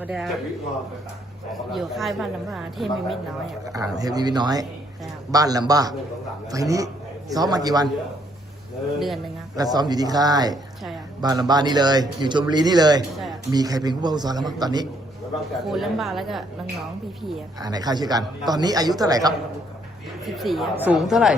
วัสดีครับอยู่ค่ายบ้านลำพาเทพมิมิตรน้อยอะอ่าเทพนิมิตน้อยครับบ้านลำบ้าไฟล์นี้ซ้อมมากี่วัน เดือนหนึ่งครับแล้วซ้อมอยู่ที่ค่าย ใช่ครับบ้านลำบ้านี่เลย อยู่ชลบุรีนี่เลย ใช่ครับมีใครเป็นผู้บังคับสอนแล้วมั้งตอนนี้ครูลำบากแล้วก็น้องๆพี่ๆครับอ่าไหนค่ายช่วยกัน ตอนนี้อายุเท่าไหร่ครับ สิบสี่ครับสูงเท่าไหร่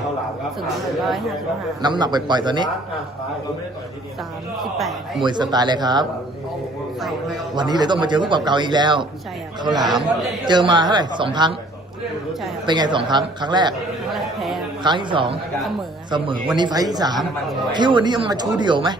สูงร้อยห้าสิบห้าน้ำหนักปล่อยๆตอนนี้ สามสิบแปดมวยสไตล์เลยครับเข่า วันนี้เลยต้องมาเจอผู้ปรับเก่าอีกแล้วใช่ครับข้าวหลาม เจอมาเท่าไหร่สองครั้ง ใช่ครับเป็นไงสองครั้ง ครั้งแรก ครั้งแรกแพ้ครั้งที่สองเสมอเสมอ วันนี้ไฟล์ที่สามคิดว่าวันนี้เอามาชูเดี่ยวไหม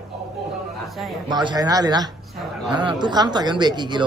ใช่ครับมาเอาชยนะเลยนะใช่อ่าทุกครั้งต่อยกันเวทกี่กิโล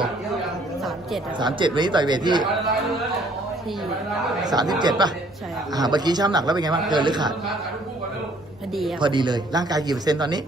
สามเจ็ดสามเจ็ดวันนี้ต่อยเวทที่ที่สามสิบเจ็ดป่ะ ใช่ครับอ่าเมื่อกี้ช้ำหนักแล้วเป็นไงบ้าง เกินหรือขาด พอดีคพรัอบดีเลย ร่างกายกี่เปอร์เซ็นต์ตอนนี้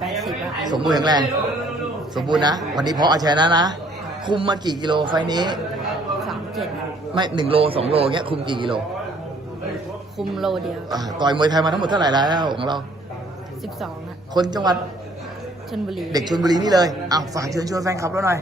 แปดสิบครับสมบูรณ์แข็งแรง สมบูรณ์นะ วันนี้เพราะเอาชนะนะ คุมมากี่กิโลไฟล์นี้ สามเจ็ดไม่หนึ่งโลสองโลเงี้ยคุมกี่กิโลคุมโลเดียวอ่าต่อยมวยไทยมาทั้งหมดเท่าไหร่แล้วของเรา สิบสองอะคนจังหวัดชลบุรีเด็กชลบุรีนี่เลยอ้าวฝากเชิญชวนแฟนคลับเราหน่อย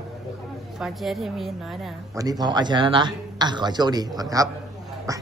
ฝากเชียร์เทพมิตรน้อยนะ วันนี้พร้อมเอาชนะนะอะขอให้โชคดีก่อนครับ